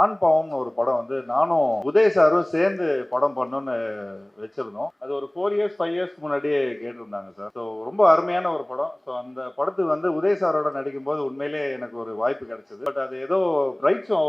ஆண் பாவம்னு ஒரு படம் வந்து நானும் உதய் சாரும் சேர்ந்து படம் பண்ணணும்னு வச்சிருந்தோம். அது ஒரு ஃபோர் இயர்ஸ் ஃபைவ் இயர்ஸ்க்கு முன்னாடியே கேட்டிருந்தாங்க சார். ஸோ ரொம்ப அருமையான ஒரு படம். ஸோ அந்த படத்துக்கு வந்து உதய் சாரோட நடிக்கும் போது உண்மையிலே எனக்கு ஒரு வாய்ப்பு கிடைச்சது. பட் அது ஏதோ ரைட்ஸும்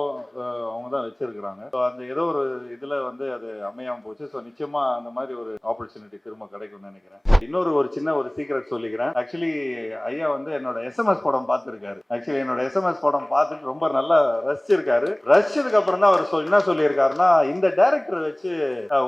அவங்க தான் வச்சிருக்கிறாங்க. ஸோ அந்த ஏதோ ஒரு இதில் வந்து அது அமையாமல் போச்சு. ஸோ நிச்சயமா அந்த மாதிரி ஒரு ஆப்பர்ச்சுனிட்டி திரும்ப கிடைக்கும்னு நினைக்கிறேன். இன்னொரு ஒரு சின்ன ஒரு சீக்ரெட் சொல்லிக்கிறேன். ஆக்சுவலி ஐயா வந்து என்னோட எஸ்எம்எஸ் படம் பார்த்துருக்காரு. ஆக்சுவலி என்னோட எஸ்எம்எஸ் படம் பார்த்துட்டு ரொம்ப நல்லா ரசிச்சிருக்காரு. ரசிச்சதுக்கு அப்புறம் தான் அவர் சொல் என்ன சொல்லியிருக்காருன்னா இந்த டேரக்டர் வச்சு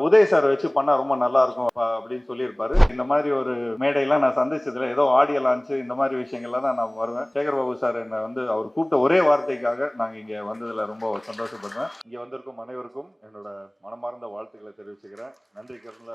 உதய் சார் வச்சு பண்ணா ரொம்ப நல்லா இருக்கும் அப்படின்னு சொல்லியிருப்பாரு. இந்த மாதிரி ஒரு மேடையெல்லாம் நான் சந்திச்சதுல ஏதோ ஆடியோ லான்ச்சு இந்த மாதிரி விஷயங்கள்லாம் தான் நான் வருவேன். சேகர் பாபு சார் என்னை வந்து அவர் கூப்பிட்ட ஒரே வார்த்தைக்காக நாங்கள் இங்கே வந்ததில் ரொம்ப சந்தோஷப்படுறேன் இங்கே வந்திருக்கும் அனைவருக்கும் என்னோட மனமார்ந்த வாழ்த்துக்களை தெரிவிச்சுக்கிறேன். நன்றி கருந்த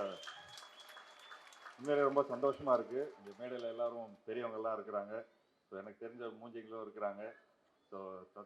உண்மையிலே ரொம்ப சந்தோஷமாக இருக்குது இந்த மேடையில் எல்லாரும் பெரியவங்கெல்லாம் இருக்கிறாங்க. எனக்கு தெரிஞ்ச மூஞ்சிங்களும் இருக்கிறாங்க. ஸோ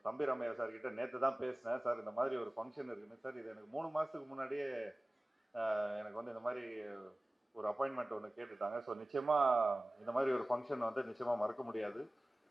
தம்பி ராமையா சார் கிட்ட நேற்று தான் பேசினேன். சார் இந்த மாதிரி ஒரு ஃபங்க்ஷன் இருக்குன்னு. சார் இது எனக்கு மூணு மாதத்துக்கு முன்னாடியே எனக்கு வந்து இந்த மாதிரி ஒரு அப்பாயின்மெண்ட் ஒன்று கேட்டுட்டாங்க. ஸோ நிச்சயமாக இந்த மாதிரி ஒரு ஃபங்க்ஷன் வந்து நிச்சயமாக மறக்க முடியாது.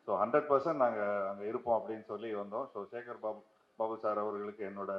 ஸோ ஹண்ட்ரட் பர்சன்ட் நாங்கள் அங்கே இருப்போம் அப்படின்னு சொல்லி வந்தோம். ஸோ சேகர் பாபு பாபு சார் அவர்களுக்கு என்னோட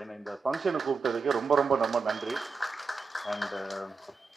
என்னை இந்த ஃபங்க்ஷனை கூப்பிட்டதுக்கு ரொம்ப ரொம்ப ரொம்ப நன்றி. அண்டு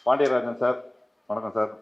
பாண்டியராஜன் சார் வணக்கம் சார்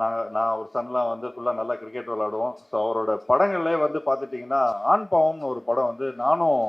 நாங்கள் நான் ஒரு சன்லாம் வந்து ஃபுல்லாக நல்லா கிரிக்கெட் விளாடுவோம் ஸோ அவரோட படங்கள்லேயே வந்து பார்த்துட்டிங்கன்னா ஆண் பாவம்னு ஒரு படம் வந்து நானும்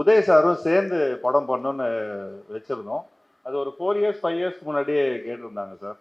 உதய் சாரும் சேர்ந்து படம் பண்ணணும்னு வச்சுருந்தோம். அது ஒரு ஃபோர் இயர்ஸ் ஃபைவ் இயர்ஸ்க்கு முன்னாடியே கேட்டிருந்தாங்க சார்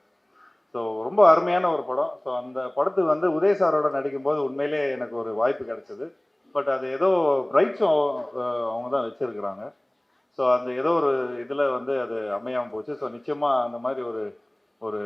ஸோ ரொம்ப அருமையான ஒரு படம். ஸோ அந்த படத்துக்கு வந்து உதய் சாரோட நடிக்கும்போது உண்மையிலே எனக்கு ஒரு வாய்ப்பு கிடைச்சது. பட் அது ஏதோ ரைட்ஸும் அவங்க தான் வச்சுருக்குறாங்க. ஸோ அந்த ஏதோ ஒரு இதில் வந்து அது அமையாமல் போச்சு. ஸோ நிச்சயமாக அந்த மாதிரி ஒரு ஒரு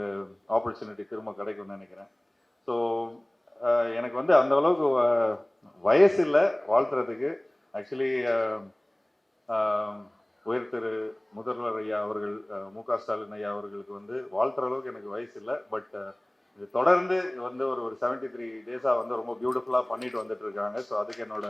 ஆப்பர்ச்சுனிட்டி திரும்ப கிடைக்கும்னு நினைக்கிறேன். ஸோ எனக்கு வந்து அந்த அளவுக்கு வ- வயசு இல்லை வாழ்த்துறதுக்கு. ஆக்சுவலி உயர் திரு முதல்வர் ஐயா அவர்கள் மு க ஸ்டாலின் ஐயா அவர்களுக்கு வந்து வாழ்த்துற அளவுக்கு எனக்கு வயசு இல்லை. பட் இது தொடர்ந்து வந்து ஒரு ஒரு செவன்டி த்ரீ டேஸாக வந்து ரொம்ப பியூட்டிஃபுல்லாக பண்ணிட்டு வந்துட்டு இருக்காங்க. ஸோ அதுக்கு என்னோட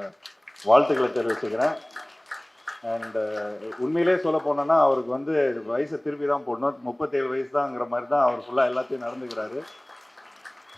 வாழ்த்துக்களை தெரிவிச்சுக்கிறேன். அண்ட் uh, உண்மையிலே சொல்ல போனோன்னா அவருக்கு வந்து வயசை திருப்பி தான் போடணும். முப்பத்தேழு வயசு தாங்கிற மாதிரி தான் அவர் ஃபுல்லாக எல்லாத்தையும் நடந்துக்கிறாரு.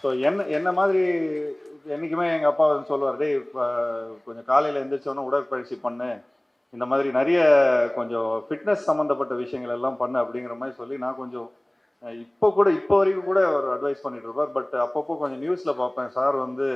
ஸோ என்ன என்ன மாதிரி என்றைக்குமே எங்கள் அப்பா வந்து சொல்லுவார் டே இப்போ கொஞ்சம் காலையில் எழுந்திரிச்சோன்னே உடற்பயிற்சி பண்ணு. இந்த மாதிரி நிறைய கொஞ்சம் ஃபிட்னஸ் சம்மந்தப்பட்ட விஷயங்கள் எல்லாம் பண்ணு அப்படிங்கிற மாதிரி சொல்லி நான் கொஞ்சம் இப்போ கூட இப்போ வரைக்கும் கூட அவர் அட்வைஸ் பண்ணிட்டு இருப்பார். பட் அப்பப்போ கொஞ்சம் நியூஸில் பார்ப்பேன். சார் வந்து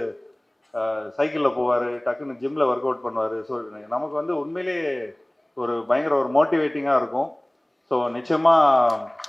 சைக்கிளில் போவார் டக்குன்னு ஜிம்மில் ஒர்க் அவுட் பண்ணுவார். ஸோ நமக்கு வந்து உண்மையிலே ஒரு பயங்கர ஒரு மோட்டிவேட்டிங்காக இருக்கும். ஸோ நிச்சயமாக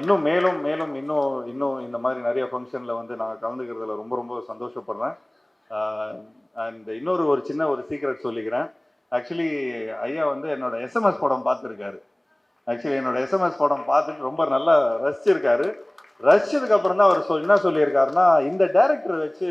இன்னும் மேலும் மேலும் இன்னும் இன்னும் இந்த மாதிரி நிறைய ஃபங்க்ஷனில் வந்து நான் கலந்துக்கிறதுல ரொம்ப ரொம்ப சந்தோஷப்படுறேன். அண்ட் இன்னொரு ஒரு சின்ன ஒரு சீக்ரெட் சொல்லிக்கிறேன். ஆக்சுவலி ஐயா வந்து என்னோட எஸ்எம்எஸ் படம் பார்த்துருக்காரு. ஆக்சுவலி என்னோட எஸ்எம்எஸ் படம் பார்த்துட்டு ரொம்ப நல்லா ரசிச்சிருக்காரு. ரசிச்சதுக்கு அப்புறம் தான் அவர் சொல் என்ன சொல்லியிருக்காருன்னா இந்த டேரக்டர் வச்சு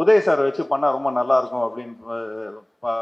உதய் சார் வச்சு பண்ணா ரொம்ப நல்லா இருக்கும் அப்படின்னு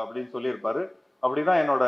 அப்படின்னு சொல்லியிருப்பாரு. அப்படிதான் என்னோட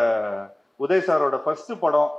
உதய் சாரோட ஃபர்ஸ்ட் படம்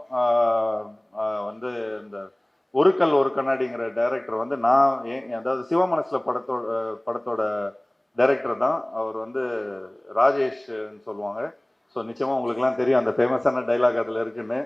வந்து இந்த ஒரு கல் ஒரு கண்ணாடிங்கிற டைரக்டர் வந்து நான் ஏன் அதாவது சிவமனசுல படத்தோட படத்தோட டைரக்டர் தான். அவர் வந்து ராஜேஷ்னு சொல்லுவாங்க. ஸோ நிச்சயமாக உங்களுக்குலாம் தெரியும் அந்த ஃபேமஸான டைலாக் அதில் இருக்குன்னு.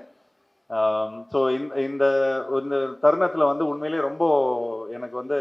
ஸோ இந்த இந்த இந்த தருணத்தில் வந்து உண்மையிலேயே ரொம்ப எனக்கு வந்து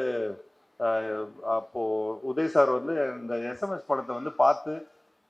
அப்போது உதய் சார் வந்து இந்த எஸ்எம்எஸ் படத்தை வந்து பார்த்து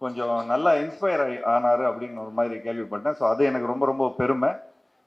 கொஞ்சம் நல்லா இன்ஸ்பயர் ஆகி ஆனார் அப்படின்னு ஒரு மாதிரி கேள்விப்பட்டேன். ஸோ அது எனக்கு ரொம்ப ரொம்ப பெருமை.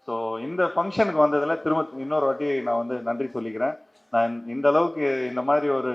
ஸோ இந்த ஃபங்க்ஷனுக்கு வந்ததில் திரும்ப இன்னொரு வாட்டி நான் வந்து நன்றி சொல்லிக்கிறேன். நான் இந்த அளவுக்கு இந்த மாதிரி ஒரு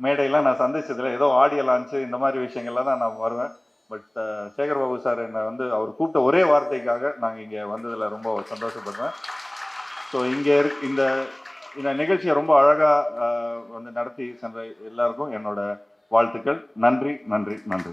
மேடையெல்லாம் நான் சந்திச்சதில் ஏதோ ஆடியோ லான்ச்சு இந்த மாதிரி விஷயங்கள்லாம் தான் நான் வருவேன். பட் சேகர் பாபு சார் என்னை வந்து அவர் கூப்பிட்ட ஒரே வார்த்தைக்காக நாங்கள் இங்கே வந்ததில் ரொம்ப சந்தோஷப்படுறேன். ஸோ இங்கே இருக் இந்த இந்த நிகழ்ச்சியை ரொம்ப அழகாக வந்து நடத்தி சென்ற எல்லாருக்கும் என்னோட வாழ்த்துக்கள். நன்றி நன்றி நன்றி.